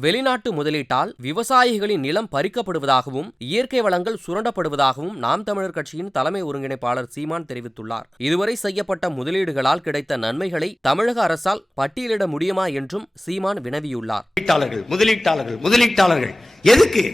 வெளிநாட்டு முதலீட்டால் விவசாயிகளின் நிலம் பறிக்கப்படுவதாகவும் இயற்கை வளங்கள் சுரண்டப்படுவதாகவும் நாம் தமிழர் கட்சியின் தலைமை ஒருங்கிணைப்பாளர் சீமான் தெரிவித்துள்ளார். இதுவரை செய்யப்பட்ட முதலீடுகளால் கிடைத்த நன்மைகளை தமிழக அரசால் பட்டியலிட முடியுமா என்றும் சீமான் வினவியுள்ளார். முதலீட்டாளர்கள் முதலீட்டாளர்கள் முதலீட்டாளர்கள் எதுக்கு?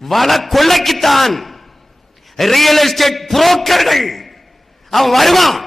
வள கொள்ளைக்குத்தான் ரியல் எஸ்டேட் புரோக்கர்கள் அவன் வருவான்.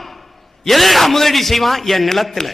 எதுடா முதலீடு செய்வான்? என் நிலத்தில்.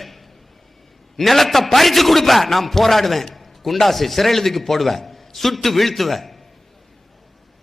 நிலத்தை பறிச்சு கொடுப்பேன். நான் போராடுவேன். குண்டாசு சிறையிலுக்கு போடுவேன். சுட்டு வீழ்த்துவேன்.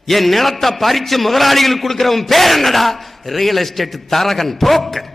என் நிலத்தை பறிச்சு முதலாளிகளுக்கு கொடுக்குறவன் பேர் என்னடா? ரியல் எஸ்டேட் தரகன் புரோக்கர்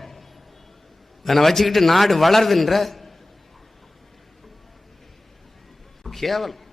இவனை வச்சுக்கிட்டு நாடு வளருதுன்ற. கேவலம்.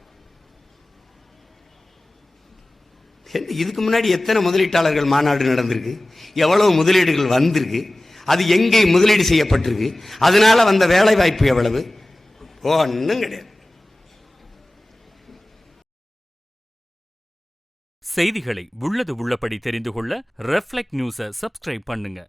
இதுக்கு முன்னாடி எத்தனை முதலீட்டாளர்கள் மாநாடு நடந்திருக்கு? எவ்வளவு முதலீடுகள் வந்திருக்கு? அது எங்கே முதலீடு செய்யப்பட்டிருக்கு? அதனால வந்த வேலை வாய்ப்பு எவ்வளவு ஒன்றும் கிடையாது. செய்திகளை உள்ளது உள்ளபடி தெரிந்து கொள்ள ரெஃப்ளெக்ட் நியூஸை சப்ஸ்கிரைப் பண்ணுங்க.